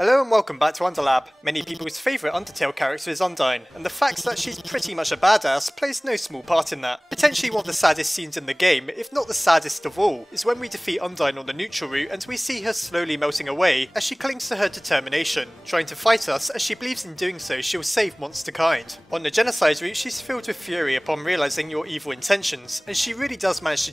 Hello and welcome back to Underlab. Many people's favourite Undertale character is Undyne, and the fact that she's pretty much a badass plays no small part in that. Potentially one of the saddest scenes in the game, if not the saddest of all, is when we defeat Undyne on the neutral route and we see her slowly melting away as she clings to her determination, trying to fight us as she believes in doing so she'll save monster kind. On the genocide route she's filled with fury upon realising your evil intentions, and she really does manage to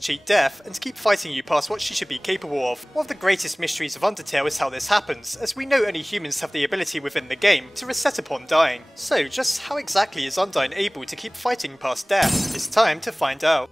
cheat death and keep fighting you past what she should be capable of. One of the greatest mysteries of Undertale is how this happens, as we know only humans have the ability within the game to reset upon dying. So just how exactly is Undyne able to keep fighting past death? It's time to find out.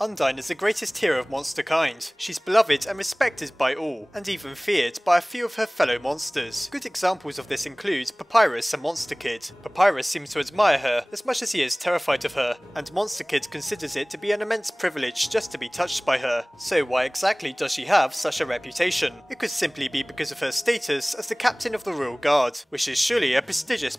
Undyne is the greatest hero of monster kind. She's beloved and respected by all, and even feared by a few of her fellow monsters. Good examples of this include Papyrus and Monster Kid. Papyrus seems to admire her as much as he is terrified of her, and Monster Kid considers it to be an immense privilege just to be touched by her. So why exactly does she have such a reputation? It could simply be because of her status as the captain of the Royal Guard, which is surely a prestigious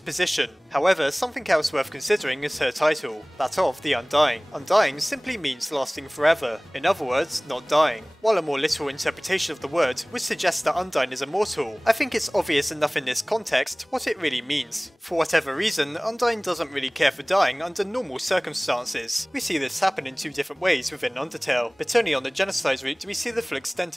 position. However, something else worth considering is her title, that of the Undying. Undying simply means last lasting forever, in other words, not dying. While a more literal interpretation of the word would suggest that Undyne is immortal, I think it's obvious enough in this context what it really means. For whatever reason, Undyne doesn't really care for dying under normal circumstances. We see this happen in two different ways within Undertale, but only on the genocide route do we see the full extent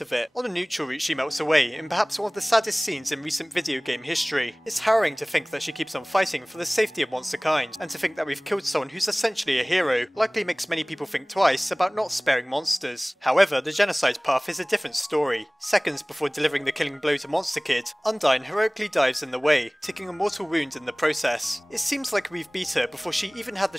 of it. On the neutral route she melts away in perhaps one of the saddest scenes in recent video game history. It's harrowing to think that she keeps on fighting for the safety of monster kind, and to think that we've killed someone who's essentially a hero likely makes many people think twice about about not sparing monsters. However, the genocide path is a different story. Seconds before delivering the killing blow to Monster Kid, Undyne heroically dives in the way, taking a mortal wound in the process. It seems like we've beat her before she even had the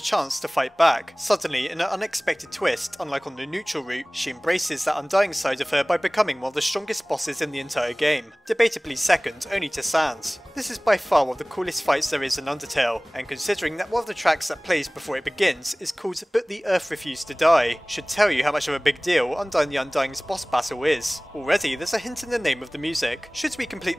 chance to fight back. Suddenly, in an unexpected twist, unlike on the neutral route, she embraces that undying side of her by becoming one of the strongest bosses in the entire game, debatably second only to Sans. This is by far one of the coolest fights there is in Undertale, and considering that one of the tracks that plays before it begins is called But the Earth Refused to Die, should tell you how much of a big deal Undyne the Undying's boss battle is. Already, there's a hint in the name of the music. Should we complete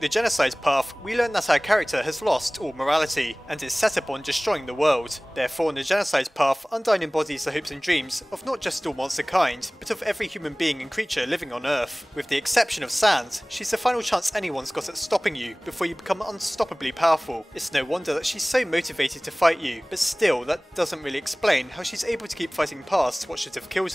the genocide path, we learn that our character has lost all morality, and is set upon destroying the world. Therefore, the genocide's path, Undyne embodies the hopes and dreams of not just all monster kind, but of every human being and creature living on Earth. With the exception of Sans, she's the final chance anyone's got at stopping you before you become unstoppably powerful. It's no wonder that she's so motivated to fight you, but still, that doesn't really explain how she's able to keep fighting past what should have killed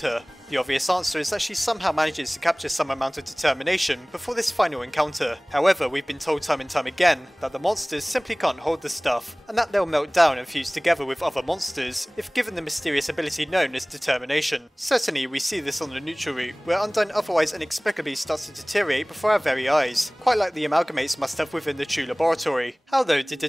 her. The obvious answer is that she somehow manages to capture some amount of determination before this final encounter. However, we've been told time and time again that the monsters simply can't hold the stuff, and that they'll melt down and fuse together with other monsters if given the mysterious ability known as determination. Certainly, we see this on the neutral route, where Undyne otherwise inexplicably starts to deteriorate before our very eyes, quite like the amalgamates must have within the true laboratory. How though did the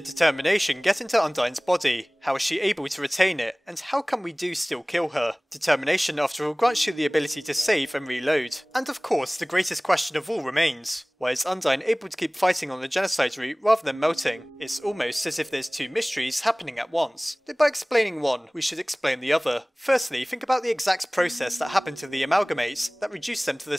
determination get into Undyne's body? How is she able to retain it? And how can we do still kill her? Determination after all grants you the ability to save and reload. And of course, the greatest question of all remains. Why is Undyne able to keep fighting on the genocide route rather than melting? It's almost as if there's two mysteries happening at once. But by explaining one, we should explain the other. Firstly, think about the exact process that happened to the amalgamates that reduced them to the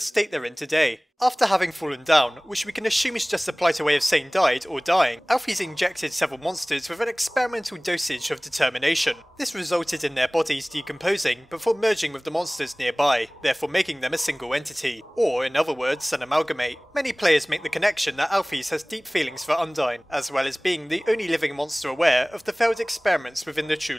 state they're in today. After having fallen down, which we can assume is just a politer way of saying died or dying, Alphys injected several monsters with an experimental dosage of determination. This resulted in their bodies decomposing before merging with the monsters nearby, therefore making them a single entity, or in other words, an amalgamate. Many players players make the connection that Alphys has deep feelings for Undyne, as well as being the only living monster aware of the failed experiments within the true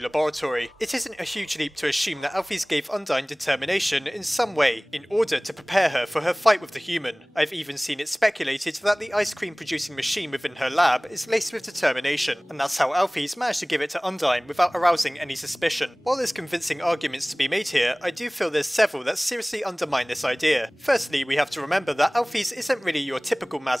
laboratory. It isn't a huge leap to assume that Alphys gave Undyne determination in some way, in order to prepare her for her fight with the human. I've even seen it speculated that the ice cream producing machine within her lab is laced with determination, and that's how Alphys managed to give it to Undyne without arousing any suspicion. While there's convincing arguments to be made here, I do feel there's several that seriously undermine this idea. Firstly, we have to remember that Alphys isn't really your typical mad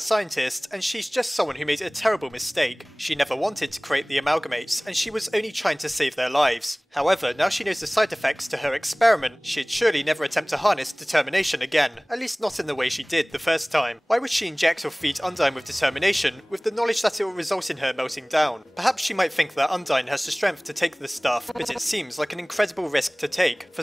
scientist, and she's just someone who made a terrible mistake. She never wanted to create the amalgamates, and she was only trying to save their lives. However, now she knows the side effects to her experiment, she'd surely never attempt to harness determination again, at least not in the way she did the first time. Why would she inject or feed Undyne with determination, with the knowledge that it will result in her melting down? Perhaps she might think that Undyne has the strength to take the stuff, but it seems like an incredible risk to take for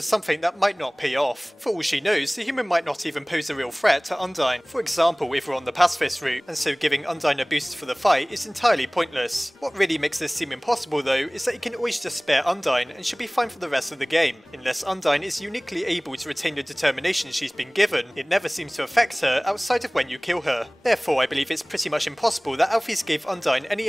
something that might not pay off. For all she knows, the human might not even pose a real threat to Undyne. For example, if we're on the pacifist route, and so giving Undyne a boost for the fight is entirely pointless. What really makes this seem impossible though, is that you can always just spare Undyne and she'll be fine for the rest of the game. Unless Undyne is uniquely able to retain the determination she's been given, it never seems to affect her outside of when you kill her. Therefore, I believe it's pretty much impossible that Alphys gave Undyne any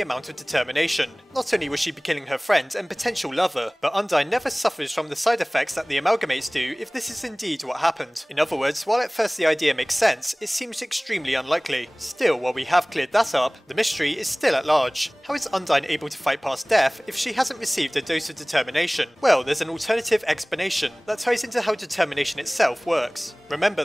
amount of determination. Not only will she be killing her friend and potential lover, but Undyne never suffers from the side effects that the Amalgamates do if this is indeed what happened. In other words, while at first the idea makes sense, it seems extremely unlikely. Still, while we have cleared that up, the mystery is still at large. How is Undyne able to fight past death if she hasn't received a dose of determination? Well, there's an alternative explanation that ties into how determination itself works. Remember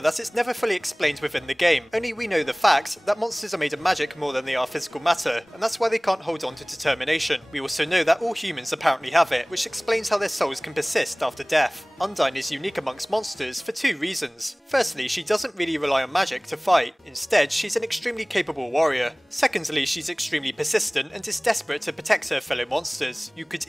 that it's never fully explained within the game, only we know the fact that monsters are made of magic more than they are physical matter, and that's why they can't hold on to determination. We also know that all humans apparently have it, which explains how their souls can persist after death. Undyne is unique amongst monsters for two reasons. Firstly, she doesn't really rely on magic to fight, instead she's an extremely capable warrior. Secondly, she's extremely persistent and is desperate to protect her fellow monsters. You could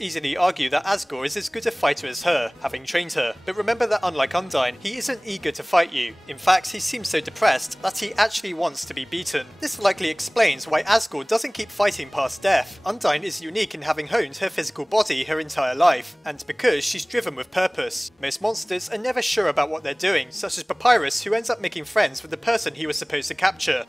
easily argue that Asgore is as good a fighter as her, having trained her, but remember that unlike Undyne, he isn't eager to fight you. In fact, he seems so depressed that he actually wants to be beaten. This likely explains why Asgore doesn't keep fighting past death. Undyne is unique in having honed her physical body her entire life, and because she's driven with purpose. Most monsters are never sure about what they're doing, such as Papyrus who ends up making friends with the person he was supposed to capture,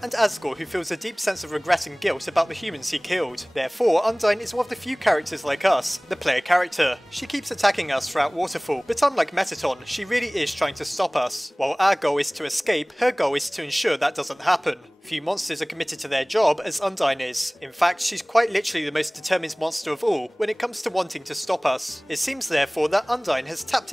and Asgore who feels a deep sense of regret and guilt about the humans he killed. Therefore, Undyne is one of the few characters like us, the player character. She keeps attacking us throughout Waterfall, but unlike Mettaton, she really is trying to stop us. While our goal is to escape, her goal is to ensure that doesn't happen. Few monsters are committed to their job as Undyne is. In fact, she's quite literally the most determined monster of all when it comes to wanting to stop us. It seems therefore that Undyne has tapped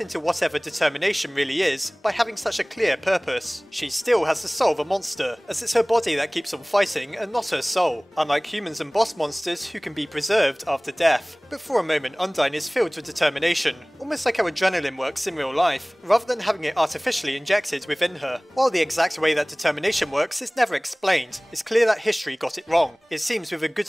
into whatever determination really is by having such a clear purpose. She still has to solve a monster, as it's her body that keeps on fighting and not her soul, unlike humans and boss monsters who can be preserved after death. But for a moment Undyne is filled with determination, almost like how adrenaline works in real life, rather than having it artificially injected within her. While the exact way that determination works is never explained, explained, it's clear that history got it wrong. It seems with a good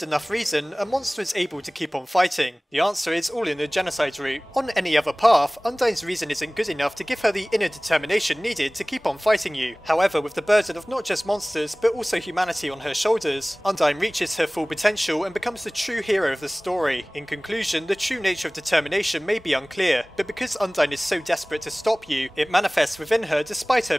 enough reason, a monster is able to keep on fighting. The answer is all in the genocide route. On any other path, Undyne's reason isn't good enough to give her the inner determination needed to keep on fighting you. However, with the burden of not just monsters, but also humanity on her shoulders, Undyne reaches her full potential and becomes the true hero of the story. In conclusion, the true nature of determination may be unclear, but because Undyne is so desperate to stop you, it manifests within her despite her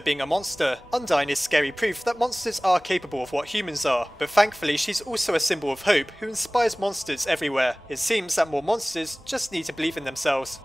being a monster. Undyne is scary proof that monsters are capable capable of what humans are, but thankfully she's also a symbol of hope who inspires monsters everywhere. It seems that more monsters just need to believe in themselves.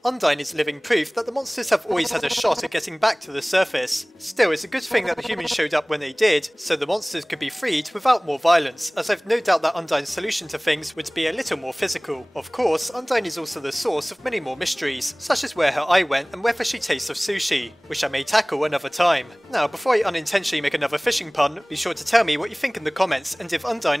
Undyne is living proof that the monsters have always had a shot at getting back to the surface. Still, it's a good thing that the humans showed up when they did, so the monsters could be freed without more violence, as I've no doubt that Undyne's solution to things would be a little more physical. Of course, Undyne is also the source of many more mysteries, such as where her eye went and whether she tastes of sushi, which I may tackle another time. Now, before I unintentionally make another fishing pun, be sure to tell me what you think in the comments and if Undyne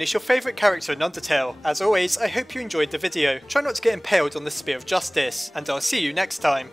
is your favourite character in Undertale. As always, I hope you enjoyed the video. Try not to get impaled on the Spear of Justice, and I'll see you next time.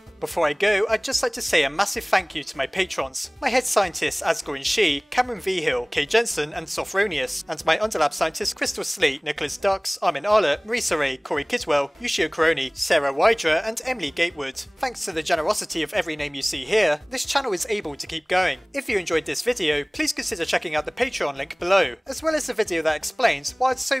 Before I go, I'd just like to say a massive thank you to my patrons, my head scientists and She, Cameron Vigil, Kay Jensen and Sophronius, and my underlab scientists Crystal Sleet, Nicholas Dux, Armin Arlett, Marisa Ray, Corey Kidwell, Yushio Koroni, Sarah Wydra and Emily Gatewood. Thanks to the generosity of every name you see here, this channel is able to keep going. If you enjoyed this video, please consider checking out the Patreon link below, as well as the video that explains why I'd so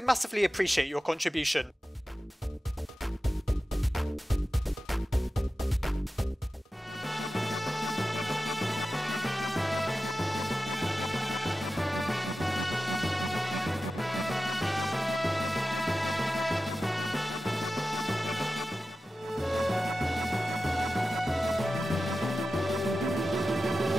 massively appreciate your contribution.